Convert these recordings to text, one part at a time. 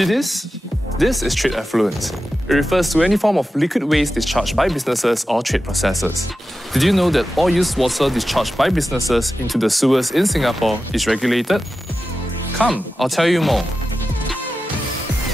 See this? This is trade effluent. It refers to any form of liquid waste discharged by businesses or trade processes. Did you know that all used water discharged by businesses into the sewers in Singapore is regulated? Come, I'll tell you more.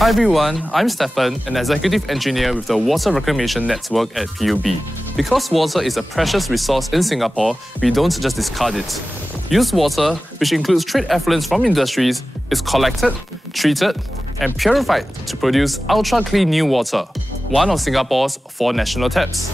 Hi everyone, I'm Stefan, an executive engineer with the Water Reclamation Network at PUB. Because water is a precious resource in Singapore, we don't just discard it. Used water, which includes trade effluents from industries, is collected, treated, and purified to produce ultra-clean NEWater, one of Singapore's four national taps.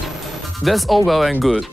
That's all well and good,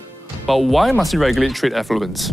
but why must we regulate trade effluents?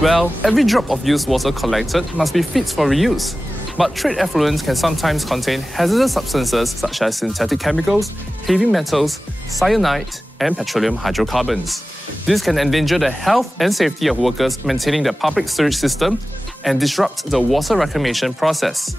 Well, every drop of used water collected must be fit for reuse. But trade effluents can sometimes contain hazardous substances such as synthetic chemicals, heavy metals, cyanide, and petroleum hydrocarbons. This can endanger the health and safety of workers maintaining the public sewage system and disrupt the water reclamation process.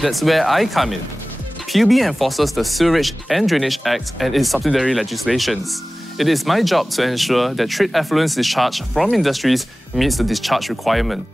That's where I come in. PUB enforces the Sewerage and Drainage Act and its subsidiary legislations. It is my job to ensure that trade effluents discharge from industries meets the discharge requirement.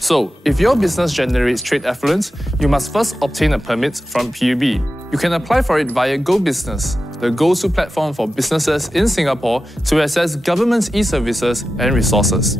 So, if your business generates trade effluents, you must first obtain a permit from PUB. You can apply for it via Go Business, the go-to platform for businesses in Singapore to access government's e-services and resources.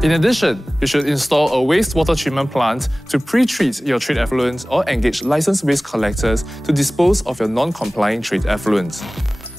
In addition, you should install a wastewater treatment plant to pre-treat your trade effluents or engage licensed waste collectors to dispose of your non-compliant trade effluents.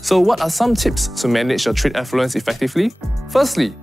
So what are some tips to manage your trade effluents effectively? Firstly,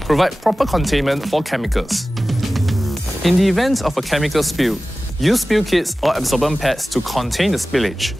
provide proper containment for chemicals. In the event of a chemical spill, use spill kits or absorbent pads to contain the spillage.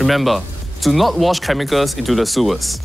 Remember, do not wash chemicals into the sewers.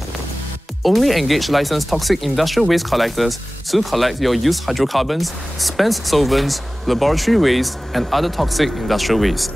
Only engage licensed toxic industrial waste collectors to collect your used hydrocarbons, spent solvents, laboratory waste, and other toxic industrial waste.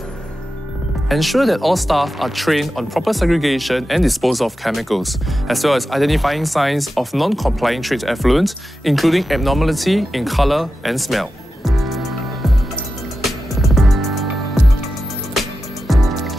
Ensure that all staff are trained on proper segregation and disposal of chemicals, as well as identifying signs of non-compliant trade effluent, including abnormality in color and smell.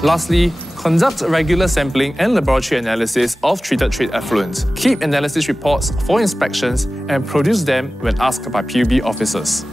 Lastly, conduct regular sampling and laboratory analysis of treated trade effluents. Keep analysis reports for inspections and produce them when asked by PUB officers.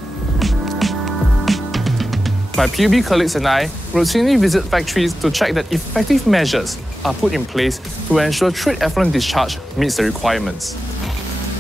My PUB colleagues and I routinely visit factories to check that effective measures are put in place to ensure trade effluent discharge meets the requirements.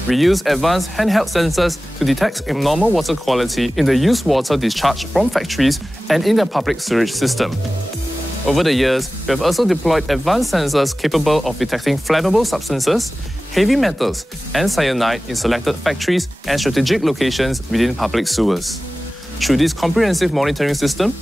We use advanced handheld sensors to detect abnormal water quality in the used water discharged from factories and in the public sewage system. Over the years, we have also deployed advanced sensors capable of detecting flammable substances, heavy metals, and cyanide in selected factories and strategic locations within public sewers. Through this comprehensive monitoring system,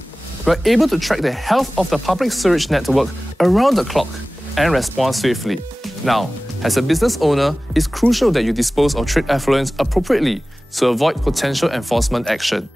we are able to track the health of the public sewage network around the clock and respond swiftly. Now, as a business owner, it's crucial that you dispose of trade effluents appropriately to avoid potential enforcement action.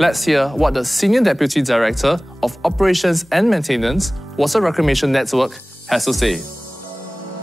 Let's hear what the Senior Deputy Director of Operations and Maintenance, Water Reclamation Network, has to say.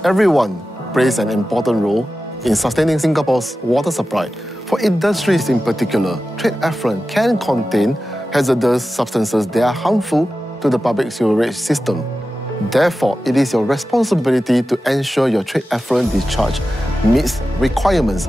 Everyone plays an important role in sustaining Singapore's water supply. For industries in particular, trade effluent can contain hazardous substances that are harmful to the public sewerage system. Therefore, it is your responsibility to ensure your trade effluent discharge meets requirements.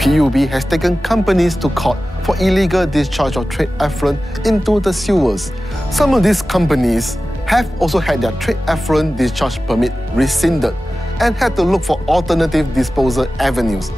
PUB has taken companies to court for illegal discharge of trade effluent into the sewers. Some of these companies have also had their trade effluent discharge permit rescinded and had to look for alternative disposal avenues.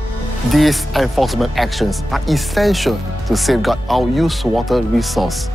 These enforcement actions are essential to safeguard our used water resource.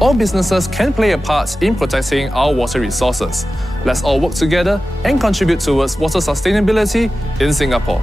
All businesses can play a part in protecting our water resources. Let's all work together and contribute towards water sustainability in Singapore.